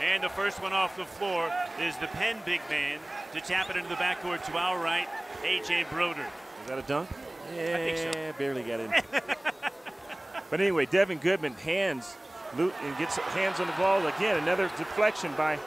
And the first one off the floor is the Penn big man to tap it into the backcourt to our right, A.J. Brodeur. Is that a dunk? Yeah, think so. barely got in. but anyway, Devon Goodman hands and gets hands on the ball again. Another deflection by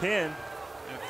Penn.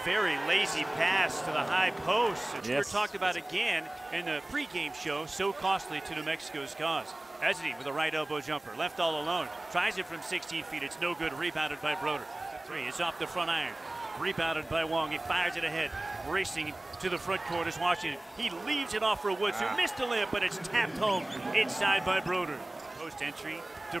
Very lazy pass to the high post, which Yes. we talked about again in the pregame show. So costly to New Mexico's cause. Ezzy with a right elbow jumper, left all alone. Tries it from 16 feet. It's no good. Rebounded by Brodeur. Three. It's off the front iron. Rebounded by Wang. He fires it ahead. Racing to the front court is Washington. He leaves it off for Woods, who ah. missed a layup, but it's tapped home inside by Brodeur. Post entry to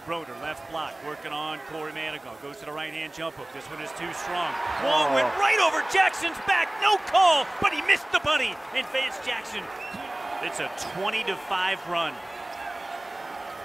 Brodeur. Left block. Working on Corey Manigault. Goes to the right hand jump hook. This one is too strong. Wang went oh. right over Jackson's back. No call, but he missed the bunny and fades Jackson. It's a 20 to 5 run.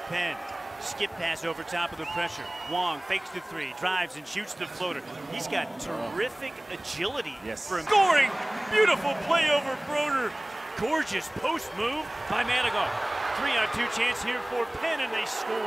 Penn. Skip pass over top of the pressure. Wang fakes the three, drives and shoots the floater. He's got oh. terrific agility Yes. for him. Scoring! Beautiful play over Brodeur. Gorgeous post move by Manigault. Three on two chance here for Penn, and they score.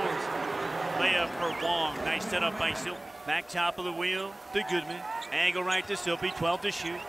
Layup for Wang. Nice setup by Silpe. Back top of the wheel to Goodman. Angle right to Silpy, 12 to shoot.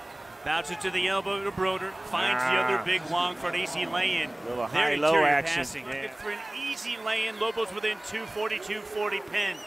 Bounces to the elbow to Brodeur. Finds the Ah. other big Wang for an easy lay-in. Little high-low interior action. passing. Yeah. Looking For an easy lay-in, Lobos within two, 42-40 Penn.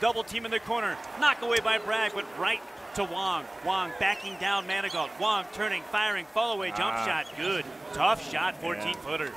Double team in the corner. Knock away by Bragg, but right to Wang. Wang backing down Manigault. Wang turning, firing, fall away, jump Ah. shot. Good. Tough shot, 14 footer.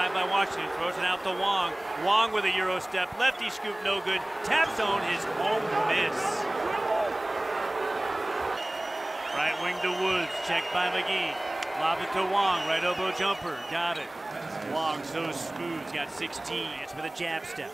By Washington. Throws it out to Wang. Wang with a Euro step. Lefty scoop, no good. Tap zone is home miss. Right wing to Woods. Checked by McGee. Lob it to Wang. Right elbow jumper. Got it. Wang so smooth. He's got 16. It's with a jab step.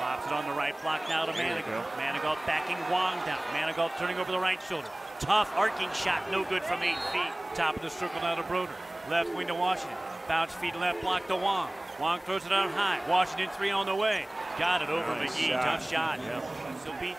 Lobs it on the right block now to Manigault. Manigault backing Wang down. Manigault turning over the right shoulder. Tough arcing shot, no good from eight feet. Top of the circle now to Brodeur. Left wing to Washington. Bounce feed left block to Wang. Wang throws it out high. Washington three on the way. Got it over Nice McGee. shot. Tough shot. Yep. So beat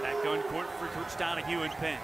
back on court for Coach Donahue and Penn.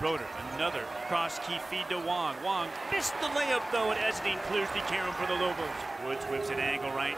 Brodeur, another cross key feed to Wang. Wang missed the layup though, and Esdine clears the carom for the Lobos. Woods whips an angle right.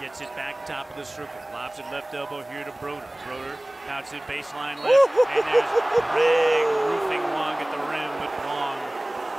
Gets it back top of the circle. Lobs it left elbow here to Brodeur. Brodeur bounces it baseline left. and there's Bragg roofing Wang at the rim, but Wang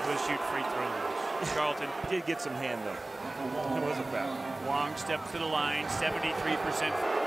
will shoot free throws. Carlton Did get some hand though. It was a foul. Wang steps to the line, 73%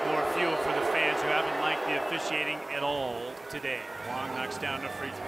more fuel for the fans who haven't liked the officiating at all today. Wang knocks down the free throw.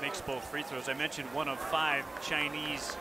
Makes both free throws. I mentioned one of five Chinese